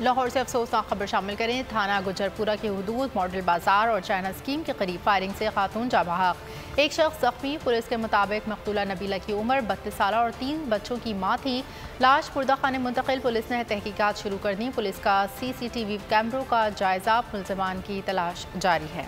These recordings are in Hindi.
लाहौर से अफसोसनाक खबर शामिल करें। थाना गुजरपुरा के हदूद मॉडल बाज़ार और चाइना स्कीम के करीब फायरिंग से खातून जा बहाक एक शख्स जख्मी, पुलिस के मुताबिक मकतूला नबीला की उम्र बत्तीस साल और तीन बच्चों की माँ थी। लाश पुरदा खाने मुंतकिल पुलिस ने तहकीकात शुरू कर दी। पुलिस का सी सी टी वी कैमरों का जायजा मुलजमान की तलाश जारी है।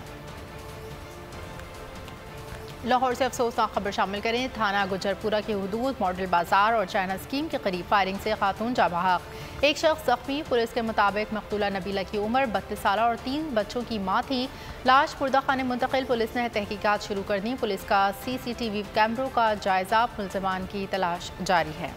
लाहौर से अफसोसनाक खबर शामिल करें। थाना गुजरपुरा के हदूद मॉडल बाज़ार और चाइना स्कीम के करीब फायरिंग से खातून जाबहक। एक शख्स जख्मी, पुलिस के मुताबिक मकतूला नबीला की उम्र, बत्तीस साल और तीन बच्चों की माँ थी। लाश पुरदा खाने मुंतकिल पुलिस ने तहकीकात शुरू कर दी। पुलिस का सी सी टी वी कैमरों का जायजा मुलजमान की तलाश जारी है।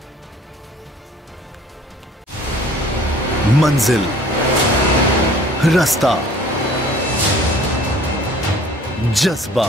मंजिल, रास्ता, जज्बा।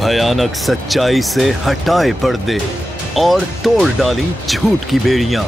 भयानक सच्चाई से हटाए पर्दे और तोड़ डाली झूठ की बेड़ियाँ।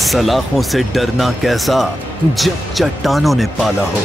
सलाखों से डरना कैसा जब चट्टानों ने पाला हो।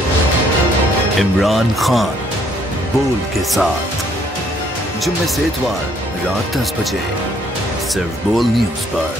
इमरान खान, बोल के साथ। जुम्मे से इतवार, रात दस बजे सिर्फ़ बोल न्यूज़ पर।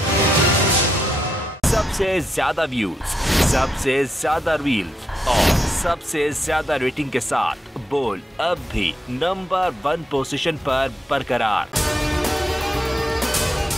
सबसे ज़्यादा व्यूज़ सबसे ज़्यादा रील और सबसे ज़्यादा रेटिंग के साथ बोल अब भी नंबर वन पोजीशन पर बरकरार।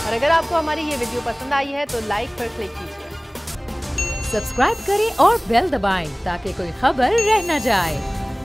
और अगर आपको हमारी ये वीडियो पसंद आई है तो लाइक पर क्लिक कीजिए। सब्सक्राइब करें और बेल दबाएँ ताकि कोई खबर रह न जाए।